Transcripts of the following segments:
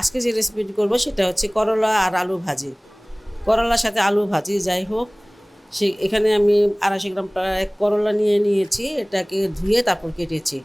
আজকে যে রেসিপিটি করব সেটা হচ্ছে করলা আর আলু ভাজি। করলার সাথে আলু ভাজি, যাই হোক, সে এখানে আমি আড়াইশো গ্রাম প্রায় করলা নিয়ে নিয়েছি, এটাকে ধুয়ে তারপর কেটেছি।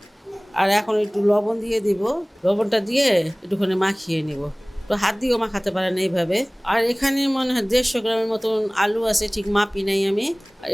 আর এখন একটু লবণ দিয়ে দিব। লবণটা দিয়ে একটুখানি মাখিয়ে নেব। তো হাত দিয়েও মাখাতে পারেন এইভাবে। আর এখানে মনে হয় দেড়শো গ্রামের মতন আলু আছে, ঠিক মাপি নাই আমি।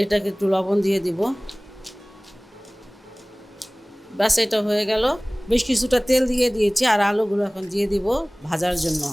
এটাকে একটু লবণ দিয়ে দিব। ব্যাস এটা হয়ে গেল। বেশ কিছুটা তেল দিয়ে দিয়েছি আর আলুগুলো এখন দিয়ে দিব ভাজার জন্য।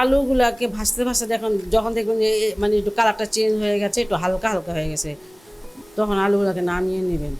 আলুগুলাকে ভাজতে ভাজতে এখন যখন দেখবেন যে মানে একটু কালারটা চেঞ্জ হয়ে গেছে, একটু হালকা হালকা হয়ে গেছে, তখন আলুগুলোকে নামিয়ে নেবেন।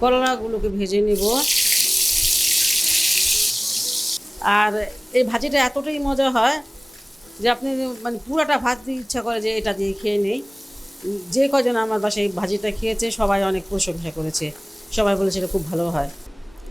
করলাগুলোকে ভেজে নিব। আর এই ভাজিটা এতটাই মজা হয় যে আপনি মানে পুরাটা ভাজতে ইচ্ছা করে যে এটা দিয়ে খেয়ে নেই। যে কজন আমার বাসায় ভাজিটা খেয়েছে, সবাই অনেক প্রশংসা করেছে। সবাই বলেছে এটা খুব ভালো হয়।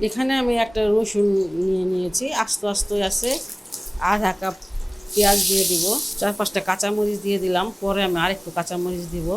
এখানে আমি একটা রসুন নিয়ে নিয়েছি, আস্তে আস্তে আছে। আধা কাপ পেঁয়াজ দিয়ে দিব, চার পাঁচটা কাঁচামরিচ দিয়ে দিলাম, পরে আমি আরেকটু কাঁচামরিচ দিব।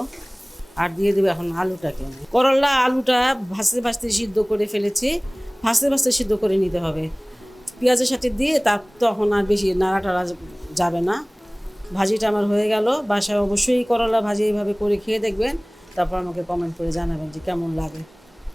আর দিয়ে দেবো এখন আলুটাকে করলা আলুটা ভাজতে ভাজতে সিদ্ধ করে ফেলেছি, ভাজতে ভাজতে সিদ্ধ করে নিতে হবে। পেঁয়াজের সাথে দিয়ে তার তখন আর বেশি নাড়া টাড়া যাবে না। ভাজিটা আমার হয়ে গেল। বাসায় অবশ্যই করলা ভাজি এইভাবে করে খেয়ে দেখবেন। তারপর আমাকে কমেন্ট করে জানাবেন যে কেমন লাগে।